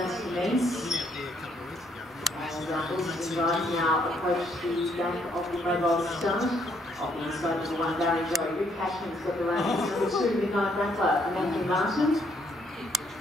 And uh, Drive now approach the of the mobile the inside of the one Cashman's got the. Number two, Matthew Martin.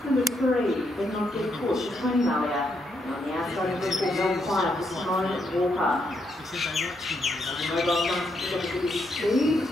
Number three, Bettornotgetcaught, Tony Mallia. And on the outside of the four, Melchoir, Simone Walker. The mobile start to look at his speed.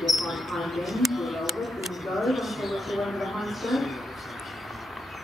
Get behind Ben. We'll over and go until we're behind stone.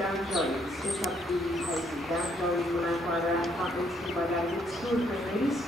Barran Joy sets up the pacing. Barran Joy will now fire around front reaching by about two or three metres.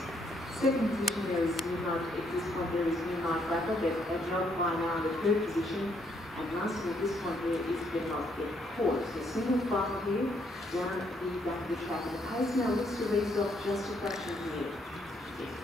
Second position there is Moonlight, at this point there is Moonlight Rapper, but at no fire now in the third position. And lastly at this point there is Ben Not Get Caught. So single file here, down the back of the track. And the pace now looks to raise off just a fraction here.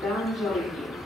Barran Joy here.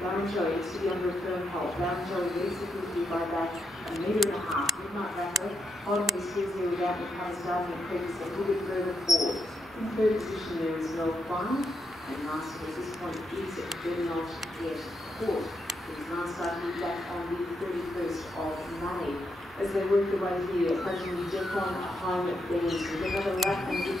Joy is to be under a firm hold. Leads the quickly by about a metre and a half. Midnight holding his heels there without the car starting creep a little bit further forward. In third position there is Mel Fire. And last at this point is Ben Not Get Caught. His last start will be back on the 31st of May. As they work their way here, approaching the Jeffron home bends with another lap and dip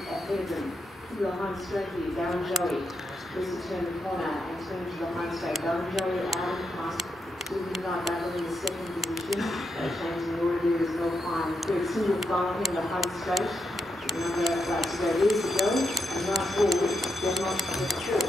ahead of them. To the home straight here, Barran Joy. Goes to turn the corner and turn to the home straight. Barran Joy out of the pass to Midnight Rattler in the second position. Changing the order is no fine. File here in the home straight. Another right to go. There's the go. And forward, they're not the short.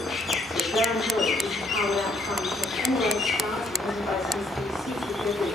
So Joy is powered out from the all those hasn't basically six to thirty.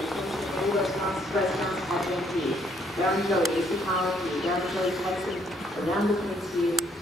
All those last race rounds have been Joey is the power. Barran Joy placing around the the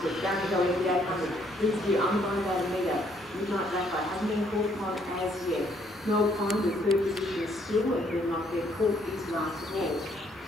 800 metre mark. But Barran Joy at the 800. He's here under by about a metre. Midnight Rattler hasn't been caught upon as yet. No find the third position is still and will not get caught is last of all.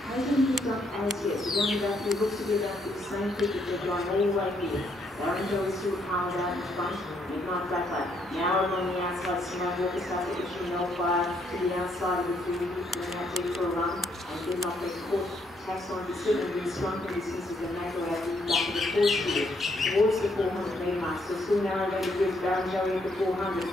Hasn't picked up as yet. So here looks to be about the same people that they're going all the way here. Barran Joy still powered out in front. Midnight. Now along the outside, Simone Walker starts no fire to the outside of the field. Going out there for a run and did not get caught. Tax on the seven being strong for distances and natural at the back the fourth field towards the 400 metre mark. So still narrow going to give Barran Joy the 400.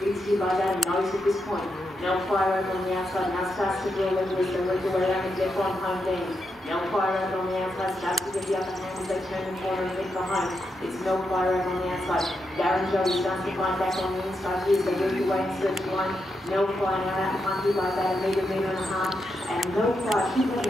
Leads here by that and knows at this point. Now fire over on the outside. Now starts to draw with their way down the deck on home bend. Now fire over on the outside. Starts to get the upper hand as they turn the corner and get behind. It's no fire over on the outside. Barran Joy starts to find back on the inside here as they work their way in search line. No fire now out in here by about a metre, metre and a half. And no fire. Keep that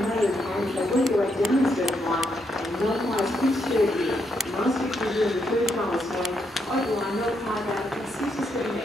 the search line. And no. Nice picture here of the third time this morning. Over line. No fire about six or seven.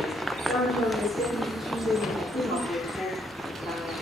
Barran Joy has seven two in the good off their four.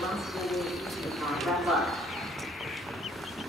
Last four into the car. Wrap up.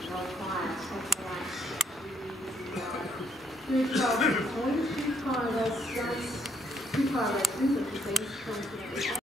No fire. Take the. Third trial this morning. Two fire. That's, that's, two fire. That's the percentage.